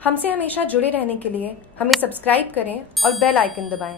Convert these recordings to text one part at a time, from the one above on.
हमसे हमेशा जुड़े रहने के लिए हमें सब्सक्राइब करें और बेल आइकन दबाएँ।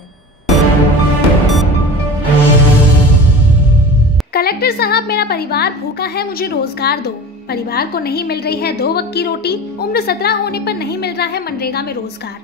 कलेक्टर साहब, मेरा परिवार भूखा है, मुझे रोज़गार दो। परिवार को नहीं मिल रही है दो वक्त की रोटी। उम्र सत्रह होने पर नहीं मिल रहा है मनरेगा में रोज़गार।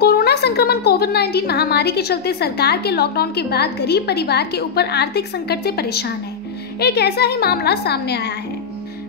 कोरोना संक्रमण कोविड 19 महामारी के चलते सरकार के लॉकडाउन के बाद गरीब परिवार के ऊपर आर्थिक संकट से परेशान है। एक ऐसा ही मामला सामने आया है।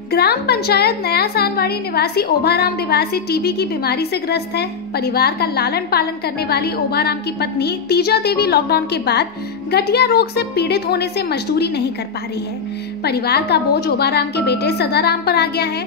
ग्राम पंचायत नया सानवाड़ी निवासी ओभाराम देवासी टीबी की बीमारी से ग्रस्त है। परिवार का लालन पालन करने वाली ओभाराम की पत्नी तीजा देवी लॉकडाउन के बाद गठिया रोग से पीड़ित होने से मजदूरी नहीं कर पा रही है। परिवार का बोझ ओभाराम के बेटे सदाराम पर आ गया है।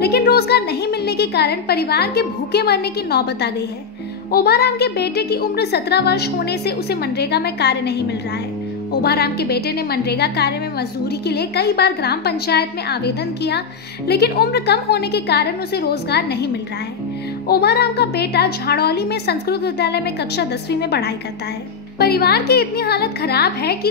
लेकिन रोज़गार नहीं मिलने के कारण परिवार के भूखे मरने की नौबत आ गई है। ओभाराम के बेटे की उम्र सत्रह वर्ष होने से उसे मनरेगा में कार्य नहीं मिल रहा है। ओबाराम के बेटे ने मनरेगा कार्य में मजदूरी के लिए कई बार ग्राम पंचायत में आवेदन किया, लेकिन उम्र कम होने के कारण उसे रोज़गार नहीं मिल रहा है। ओबाराम का बेटा झाड़ौली में संस्कृत विद्यालय में कक्षा दसवीं में पढ़ाई करता है। परिवार की इतनी हालत खराब है कि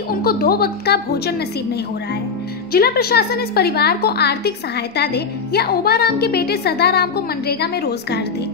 उनको दो वक्त का भोजन नसीब नहीं हो रहा है। जिला प्रशासन इस परिवार को आर्थिक सहायता दे या ओबाराम के बेटे सदाराम को मनरेगा में रोज़गार दे।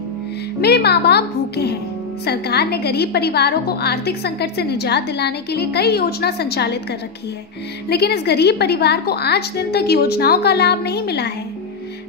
मेरे माँ बाप भूखे हैं। सरकार ने गरीब परिवारों को आर्थिक संकट से निजात दिलाने के लिए कई योजना संचालित कर रखी है। लेकिन इस गरीब परिवार को आज दिन तक योजनाओं का लाभ नहीं मिला है।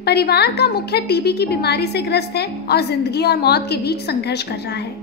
परिवार का मुख्य टीबी की बीमारी से ग्रस्त है और ज़िंदगी और मौत के बीच संघर्ष कर रहा है।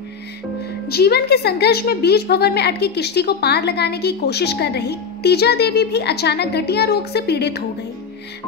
जीवन के संघर्ष में बीच भवन में अटकी किश्ती को पार लगाने की कोशिश कर रही तीजा देवी भी अचानक गठिया रोग से पीड़ित हो गई।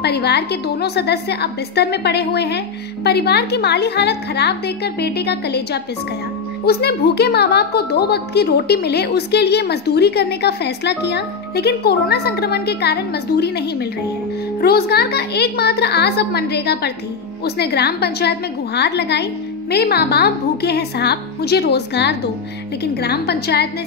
परिवार के दोनों सदस्य अब बिस्तर में पड़े हुए हैं। परिवार की माली हालत खराब देखकर बेटे का कलेजा पिस गया। उसने भूखे माँ बाप को दो वक्त की रोटी मिले, उसके लिए मजदूरी करने का फैसला किया, लेकिन कोरोना संक्रमण के कारण मजदूरी नहीं मिल रही है। रोज़गार का एकमात्र आस अब मनरेगा पर थी। उसने ग्राम पंचायत में गुहार लगाई, मेरे माँ बाप भूखे हैं साहब, मुझे रोज़गार दो। लेकिन ग्राम पंचायत ने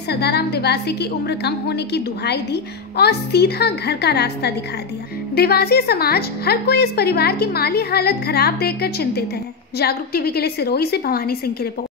सदाराम देवासी की उम्र कम होने की दुहाई दी और सीधा घर का रास्ता दिखा दिया। देवासी समाज हर कोई इस परिवार की माली हालत खराब देखकर चिंतित है। जागरूक टीवी के लिए सिरोही से भवानी सिंह की रिपोर्ट।